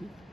Mm.